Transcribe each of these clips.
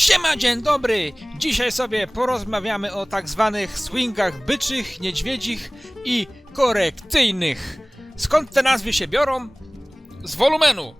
Siema, dzień dobry! Dzisiaj sobie porozmawiamy o tak zwanych swingach byczych, niedźwiedzich i korekcyjnych. Skąd te nazwy się biorą? Z wolumenu.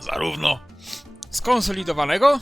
Zarówno skonsolidowanego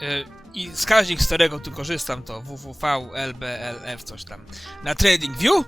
yy, i wskaźnik, z którego tu korzystam, to wwv, lb, lf, coś tam na TradingView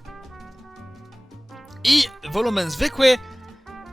i wolumen zwykły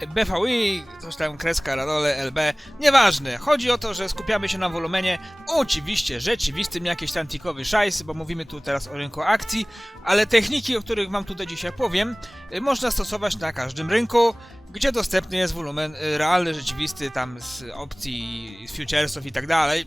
BVI, coś tam kreska na dole, LB, nieważne. Chodzi o to, że skupiamy się na wolumenie, oczywiście rzeczywistym, jakiś tam tikowy szajs, bo mówimy tu teraz o rynku akcji, ale techniki, o których wam tutaj dzisiaj powiem, y, można stosować na każdym rynku, gdzie dostępny jest wolumen y, realny, rzeczywisty, tam z opcji, z futuresów i tak dalej.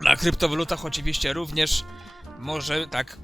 Na kryptowalutach oczywiście również może tak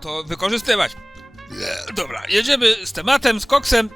to wykorzystywać. Dobra, jedziemy z tematem, z koksem.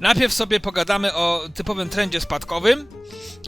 Najpierw sobie pogadamy o typowym trendzie spadkowym.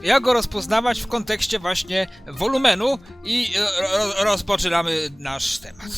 Jak go rozpoznawać w kontekście właśnie wolumenu i e, ro, rozpoczynamy nasz temat.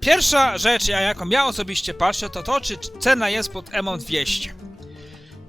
Pierwsza rzecz, ja- jaką ja osobiście patrzę, to to, czy cena jest pod EMO 200.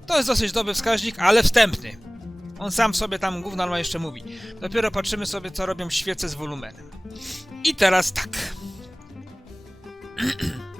To jest dosyć dobry wskaźnik, ale wstępny. On sam sobie tam gówno ma jeszcze mówi. Dopiero patrzymy sobie, co robią świece z wolumenem. I teraz tak.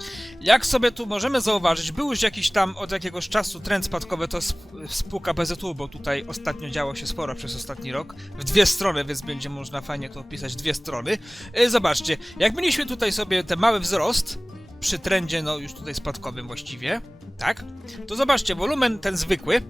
Jak sobie tu możemy zauważyć, był już jakiś tam od jakiegoś czasu trend spadkowy, to sp- spółka BZU, bo tutaj ostatnio działo się sporo przez ostatni rok, w dwie strony, więc będzie można fajnie to opisać, dwie strony. E, Zobaczcie, jak mieliśmy tutaj sobie ten mały wzrost, przy trendzie, no już tutaj spadkowym właściwie, tak? To zobaczcie, wolumen ten zwykły,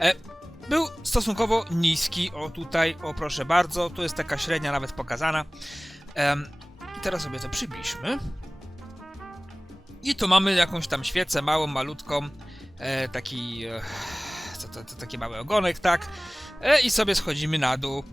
e, był stosunkowo niski, o tutaj, o proszę bardzo, tu jest taka średnia nawet pokazana. I teraz sobie to przybliżmy. I tu mamy jakąś tam świecę małą, malutką, e, taki, e, co to, to, taki mały ogonek, tak? E, I sobie schodzimy na dół.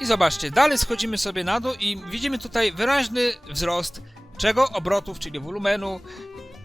I zobaczcie, dalej schodzimy sobie na dół i widzimy tutaj wyraźny wzrost czego? Obrotów, czyli wolumenu,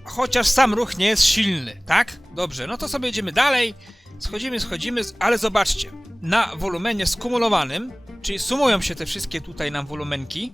chociaż sam ruch nie jest silny, tak? Dobrze, no to sobie idziemy dalej, schodzimy, schodzimy, ale zobaczcie, na wolumenie skumulowanym, czyli sumują się te wszystkie tutaj nam wolumenki,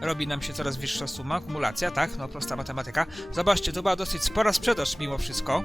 robi nam się coraz wyższa suma, kumulacja, tak? No prosta matematyka. Zobaczcie, to była dosyć spora sprzedaż mimo wszystko.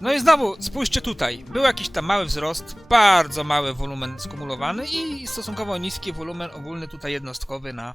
No i znowu, spójrzcie tutaj. Był jakiś tam mały wzrost, bardzo mały wolumen skumulowany i stosunkowo niski wolumen ogólny tutaj jednostkowy na,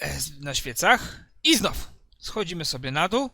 e, na świecach. I znów, schodzimy sobie na dół.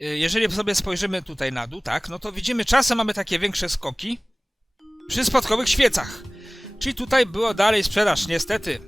E, Jeżeli sobie spojrzymy tutaj na dół, tak, no to widzimy czasem mamy takie większe skoki przy spadkowych świecach. Czyli tutaj było dalej sprzedaż, niestety.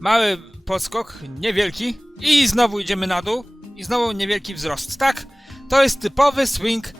Mały podskok, niewielki i znowu idziemy na dół i znowu niewielki wzrost, tak? To jest typowy swing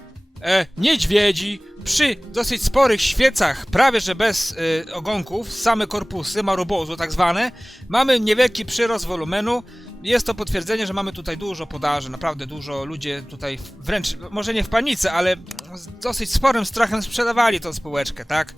e, niedźwiedzi przy dosyć sporych świecach, prawie że bez e, ogonków, same korpusy, marubozu tak zwane. Mamy niewielki przyrost wolumenu. Jest to potwierdzenie, że mamy tutaj dużo podaży, naprawdę dużo. Ludzie tutaj wręcz, może nie w panice, ale z dosyć sporym strachem sprzedawali tą spółeczkę, tak?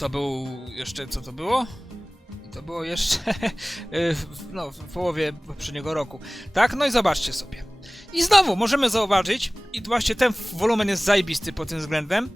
To był jeszcze, co to było? To było jeszcze, y, no, w połowie poprzedniego roku. Tak, no i zobaczcie sobie. I znowu możemy zauważyć, i właśnie ten wolumen jest zajebisty pod tym względem,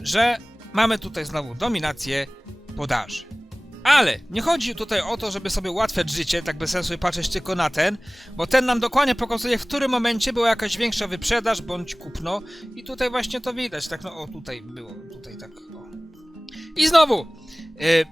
że mamy tutaj znowu dominację podaży. Ale nie chodzi tutaj o to, żeby sobie ułatwiać życie, tak bez sensu patrzeć tylko na ten, bo ten nam dokładnie pokazuje, w którym momencie była jakaś większa wyprzedaż bądź kupno i tutaj właśnie to widać, tak no o tutaj było, tutaj tak o. I znowu, y,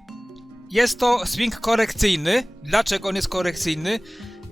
jest to swing korekcyjny. Dlaczego on jest korekcyjny?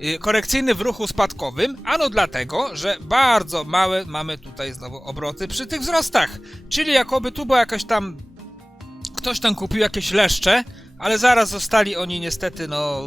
Y, Korekcyjny w ruchu spadkowym, ano dlatego, że bardzo małe mamy tutaj znowu obroty przy tych wzrostach. Czyli jakoby tu była jakaś tam. Ktoś tam kupił jakieś leszcze, ale zaraz zostali oni niestety, no.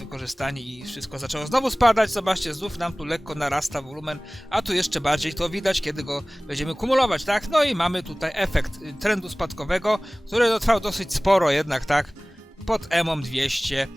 Wykorzystani i wszystko zaczęło znowu spadać. Zobaczcie, znów nam tu lekko narasta wolumen, a tu jeszcze bardziej to widać, kiedy go będziemy kumulować, tak? No i mamy tutaj efekt y, trendu spadkowego, który no, trwał dosyć sporo jednak, tak? Pod EMOM 200.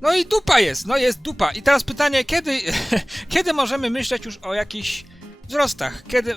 No i dupa jest, no jest dupa. I teraz pytanie, kiedy, kiedy możemy myśleć już o jakichś wzrostach? Kiedy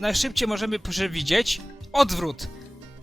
najszybciej możemy przewidzieć odwrót?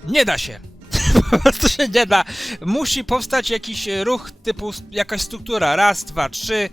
Nie da się. Prostu się nie da. Musi powstać jakiś ruch typu jakaś struktura. Raz, dwa, trzy.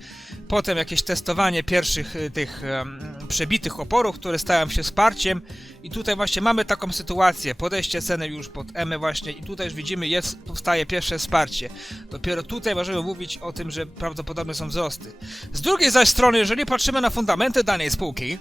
Potem jakieś testowanie pierwszych e, tych em, przebitych oporów, które stają się wsparciem. I tutaj właśnie mamy taką sytuację. Podejście ceny już pod M właśnie i tutaj już widzimy, jest, powstaje pierwsze wsparcie. Dopiero tutaj możemy mówić o tym, że prawdopodobnie są wzrosty. Z drugiej zaś strony, jeżeli patrzymy na fundamenty danej spółki,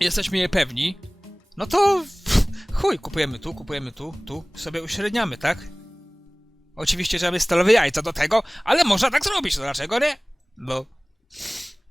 jesteśmy je pewni, no to chuj, kupujemy tu, kupujemy tu, tu, sobie uśredniamy, tak? Oczywiście, że mamy stalowe jajca do tego, ale można tak zrobić, to dlaczego nie? No.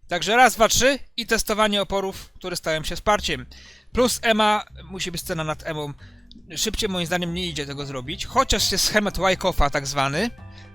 Także raz, dwa, trzy i testowanie oporów, które stają się wsparciem. Plus EMA, musi być scena nad EMą. Szybciej moim zdaniem nie idzie tego zrobić, chociaż jest schemat Wyckofa tak zwany,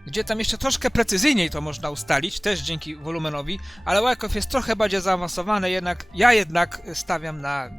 gdzie tam jeszcze troszkę precyzyjniej to można ustalić, też dzięki wolumenowi, ale Wyckoff jest trochę bardziej zaawansowany, jednak ja jednak stawiam na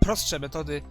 prostsze metody,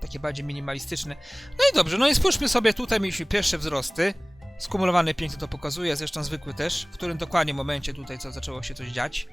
takie bardziej minimalistyczne. No i dobrze, no i spójrzmy sobie, tutaj mieliśmy pierwsze wzrosty, skumulowany pięknie to pokazuje, zresztą zwykły też, w którym dokładnie momencie tutaj co zaczęło się coś dziać.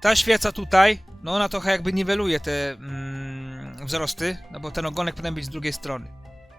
Ta świeca tutaj, no ona trochę jakby niweluje te mm, wzrosty, no bo ten ogonek powinien być z drugiej strony.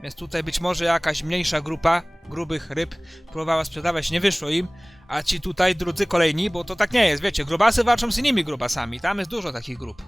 Więc tutaj być może jakaś mniejsza grupa grubych ryb próbowała sprzedawać, nie wyszło im, a ci tutaj drudzy kolejni, bo to tak nie jest, wiecie, grubasy walczą z innymi grubasami, tam jest dużo takich grup.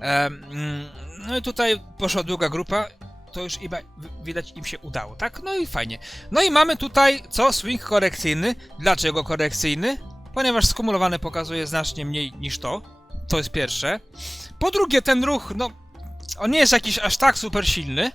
Mm, no i tutaj poszła druga grupa, to już chyba widać im się udało, tak? No i fajnie. No i mamy tutaj co? Swing korekcyjny. Dlaczego korekcyjny? Ponieważ skumulowany pokazuje znacznie mniej niż to. To jest pierwsze. Po drugie, ten ruch, no, on nie jest jakiś aż tak super silny.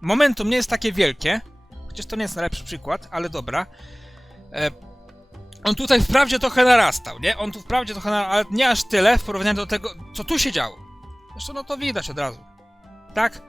Momentum nie jest takie wielkie. Chociaż to nie jest najlepszy przykład, ale dobra. E, on tutaj wprawdzie trochę narastał, nie? On tu wprawdzie trochę narastał, ale nie aż tyle w porównaniu do tego, co tu się działo. Zresztą no to widać od razu. Tak?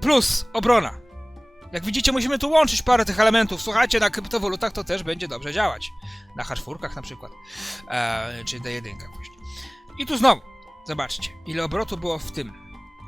Plus obrona. Jak widzicie, musimy tu łączyć parę tych elementów. Słuchajcie, na kryptowalutach to też będzie dobrze działać. Na H4 na przykład. Eee, czy D1 właśnie. I tu znowu. Zobaczcie, ile obrotu było w tym.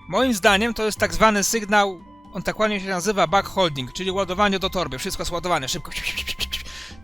Moim zdaniem to jest tak zwany sygnał, on tak ładnie się nazywa backholding, czyli ładowanie do torby. Wszystko jest ładowane, szybko.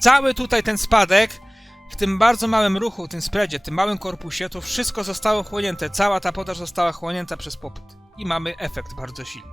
Cały tutaj ten spadek, w tym bardzo małym ruchu, tym spreadzie, tym małym korpusie, to wszystko zostało chłonięte. Cała ta podaż została chłonięta przez popyt. I mamy efekt bardzo silny.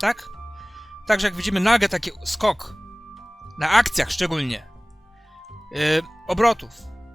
Tak? Także jak widzimy nagle taki skok, na akcjach szczególnie, yy, obrotów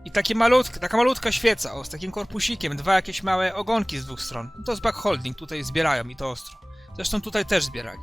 i takie malutkie, taka malutka świeca, o, z takim korpusikiem, dwa jakieś małe ogonki z dwóch stron, to jest backholding, tutaj zbierają i to ostro. Zresztą tutaj też zbierali.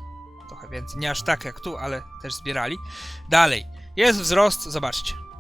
Trochę więcej, nie aż tak jak tu, ale też zbierali. Dalej, jest wzrost, zobaczcie.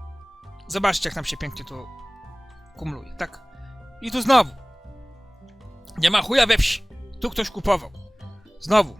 Zobaczcie jak nam się pięknie to kumuluje, tak? I tu znowu. Nie ma chuja we wsi. Tu ktoś kupował. Znowu.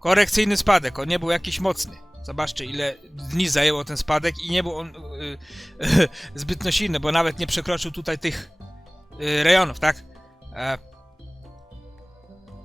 Korekcyjny spadek, on nie był jakiś mocny. Zobaczcie, ile dni zajęło ten spadek i nie był on yy, yy, zbytnio silny, bo nawet nie przekroczył tutaj tych yy, rejonów, tak? E,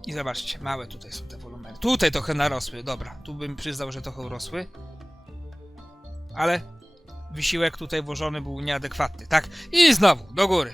I zobaczcie, małe tutaj są te wolumeny. Tutaj trochę narosły, dobra, tu bym przyznał, że trochę urosły. Ale wysiłek tutaj włożony był nieadekwatny, tak? I znowu, do góry.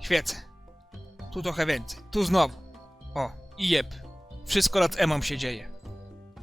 Świecę. Tu trochę więcej. Tu znowu. O, i jeb. Wszystko nad emą się dzieje.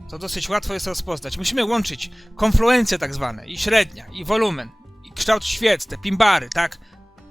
To dosyć łatwo jest rozpoznać. Musimy łączyć konfluencje tak zwane, i średnia, i wolumen, i kształt świec, te pimbary, tak?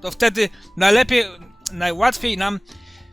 To wtedy najlepiej, najłatwiej nam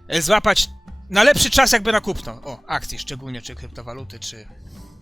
e, złapać na lepszy czas jakby na kupno. O, akcji szczególnie, czy kryptowaluty, czy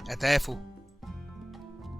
ETF-u.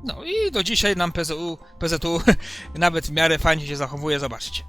No i do dzisiaj nam PZU, PZU nawet w miarę fajnie się zachowuje, zobaczcie.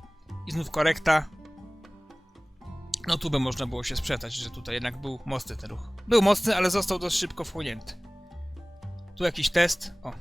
I znów korekta. No tu by można było się sprzedać, że tutaj jednak był mocny ten ruch. Był mocny, ale został dość szybko wchłonięty. Tu jakiś test. O.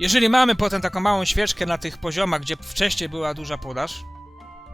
Jeżeli mamy potem taką małą świeczkę na tych poziomach, gdzie wcześniej była duża podaż,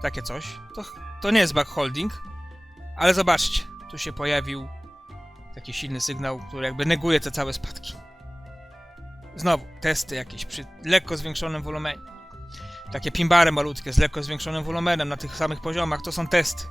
takie coś, to, to nie jest backholding, ale zobaczcie, tu się pojawił taki silny sygnał, który jakby neguje te całe spadki. Znowu, testy jakieś przy lekko zwiększonym wolumenie. Takie pimbary malutkie z lekko zwiększonym wolumenem na tych samych poziomach, to są testy.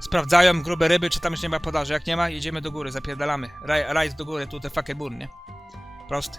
Sprawdzają grube ryby, czy tam już nie ma podaży. Jak nie ma, jedziemy do góry, zapierdalamy. Raj, do góry, tu te fucking bur, nie? Proste.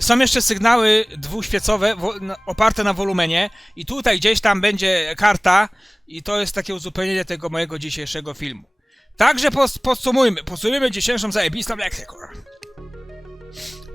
Są jeszcze sygnały dwuświecowe, no, oparte na wolumenie i tutaj gdzieś tam będzie karta i to jest takie uzupełnienie tego mojego dzisiejszego filmu. Także pos, podsumujmy, podsumujmy dzisiejszą zajebistą lekcję, kurwa.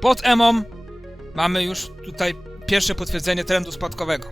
Pod emą mamy już tutaj pierwsze potwierdzenie trendu spadkowego.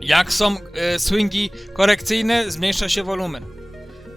Jak są e, swingi korekcyjne, zmniejsza się wolumen.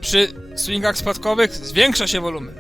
Przy swingach spadkowych zwiększa się wolumen.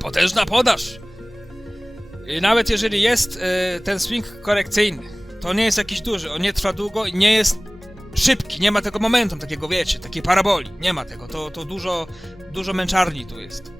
Potężna podaż. I nawet jeżeli jest e, ten swing korekcyjny, to nie jest jakiś duży, on nie trwa długo i nie jest szybki, nie ma tego momentum takiego, wiecie, takiej paraboli, nie ma tego, to, to dużo, dużo męczarni tu jest.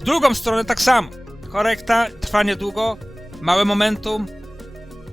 W drugą stronę tak samo. Korekta, trwa niedługo, małe momentum,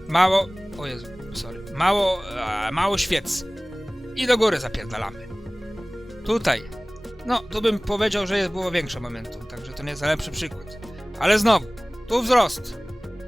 mało... O Jezu, sorry. Mało, e, mało świec. I do góry zapierdalamy. Tutaj No, tu bym powiedział, że jest było większe momentum, także to nie jest najlepszy przykład. Ale znowu, tu wzrost,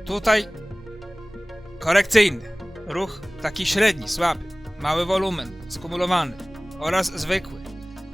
tutaj korekcyjny, ruch taki średni, słaby, mały wolumen, skumulowany oraz zwykły,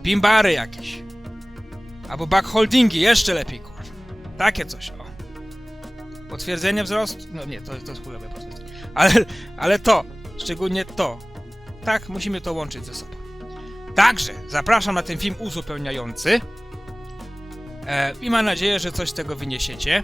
pimbary jakieś, albo backholdingi, jeszcze lepiej, kurwa. Takie coś, o. Potwierdzenie wzrostu? No nie, to, to jest chujowe potwierdzenie. Ale, ale to, szczególnie to, tak, musimy to łączyć ze sobą. Także zapraszam na ten film uzupełniający e, i mam nadzieję, że coś z tego wyniesiecie.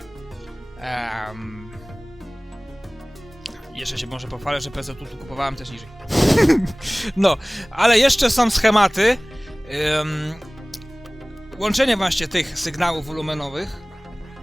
Jeszcze się może pochwalę, że PZU tu kupowałem też niżej. no, ale jeszcze są schematy. em, łączenie właśnie tych sygnałów wolumenowych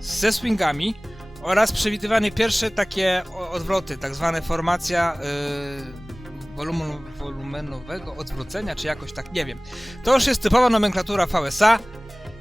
ze swingami oraz przewidywane pierwsze takie odwroty, tak zwane formacja yy, wolumen, wolumenowego odwrócenia, czy jakoś tak, nie wiem. To już jest typowa nomenklatura VSA.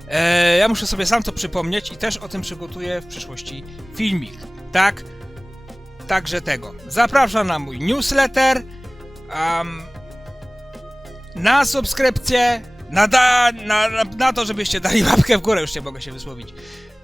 E, ja muszę sobie sam to przypomnieć i też o tym przygotuję w przyszłości filmik. Tak, także tego. Zapraszam na mój newsletter, am, na subskrypcję, na, da, na, na to, żebyście dali łapkę w górę, już nie mogę się wysłowić.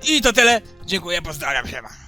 I to tyle. Dziękuję, pozdrawiam się.